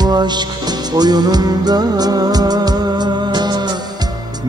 bu aşk oyununda.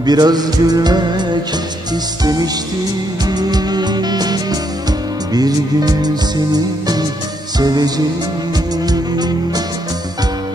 Biraz gülmek istemiştim. Bir gün seni seveceğim.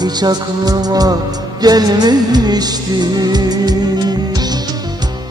Hiç aklıma gelmemişti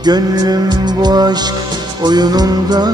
Gönlüm bu aşk oyununda.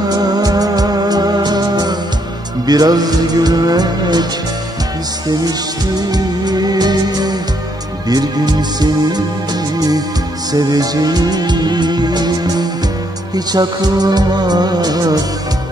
Biraz gülmek istemiştim Bir gün seni seveceğim. Hiç aklıma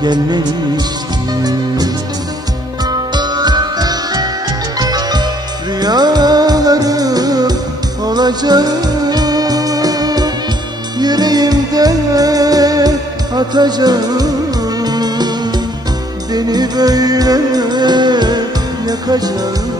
gelmemişti. Rüyalarım olacak. Yüreğimde atacağım. Beni böyle yakacağım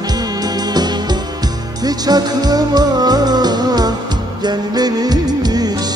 Hiç aklıma gelmemişti.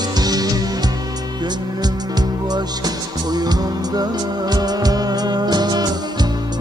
Gönlüm bu aşk oyununda.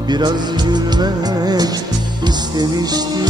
Biraz gülmek istemişti.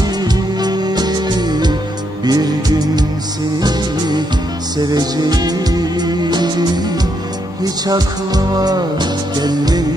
Bir gün seni seveceğim. Hiç aklıma gelmemişti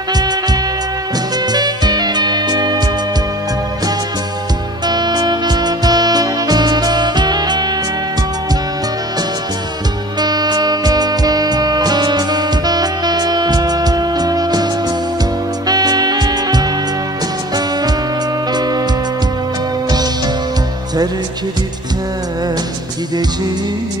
Terk edip de gideceğim.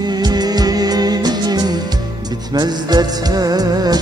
Bitmez dertler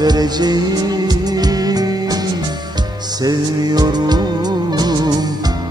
vereceğim. Sevmiyorum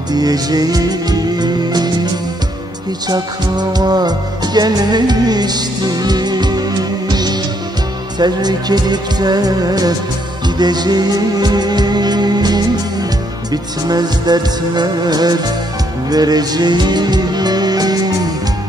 diyeceğim. Hiç aklıma gelmemişti. Terk edip de gideceğim. Bitmez dertler vereceğim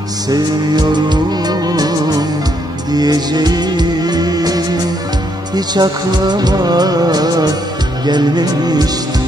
Sevmiyorum diyeceğim. Hiç aklıma gelmemişti.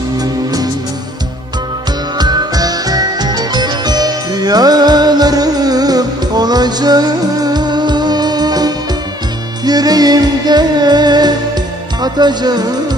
Rüyalarım olacak Yüreğimde atacağım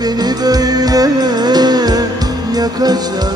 Beni böyle yakacak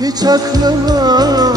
Hiç aklıma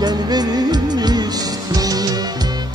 gelmemişti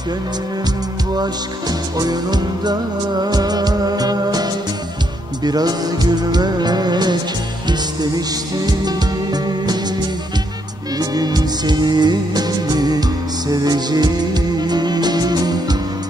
Gönlüm bu aşk oyununda. Biraz gülmek istemişti. Bir gün seni seveceğim?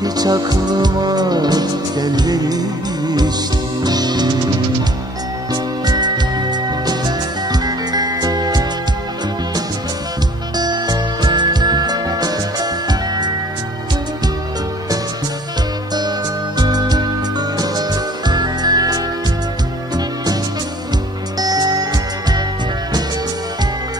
Hiç aklıma gelmemişti